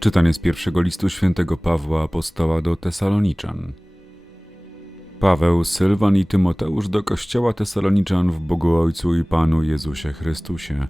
Czytanie z pierwszego listu świętego Pawła apostoła do Tesaloniczan. Paweł, Sylwan i Tymoteusz do kościoła Tesaloniczan w Bogu Ojcu i Panu Jezusie Chrystusie.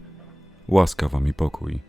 Łaska wam i pokój.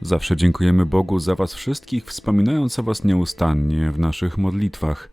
Zawsze dziękujemy Bogu za was wszystkich, wspominając o was nieustannie w naszych modlitwach.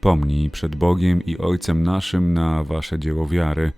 Pomnij przed Bogiem i Ojcem naszym na wasze dzieło wiary,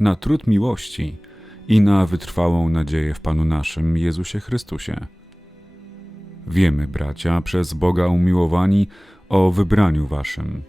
na trud miłości i na wytrwałą nadzieję w Panu naszym Jezusie Chrystusie. Wiemy, bracia, przez Boga umiłowani, o wybraniu waszym.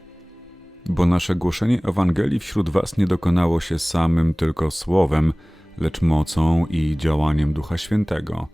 Bo nasze głoszenie Ewangelii wśród was nie dokonało się samym tylko słowem, lecz mocą i działaniem Ducha Świętego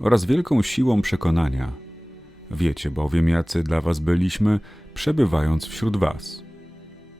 oraz wielką siłą przekonania. Wiecie bowiem, jacy dla was byliśmy, przebywając wśród was.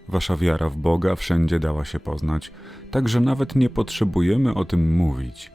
Wasza wiara w Boga wszędzie dała się poznać, tak że nawet nie potrzebujemy o tym mówić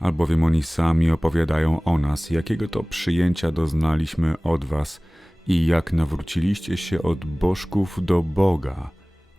albowiem oni sami opowiadają o nas, jakiego to przyjęcia doznaliśmy od was i jak nawróciliście się od bożków do Boga,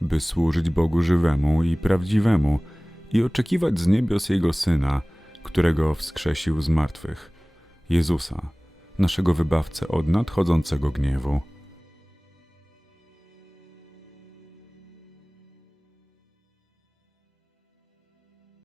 by służyć Bogu żywemu i prawdziwemu i oczekiwać z niebios Jego Syna, którego wskrzesił z martwych, Jezusa, naszego wybawcę od nadchodzącego gniewu.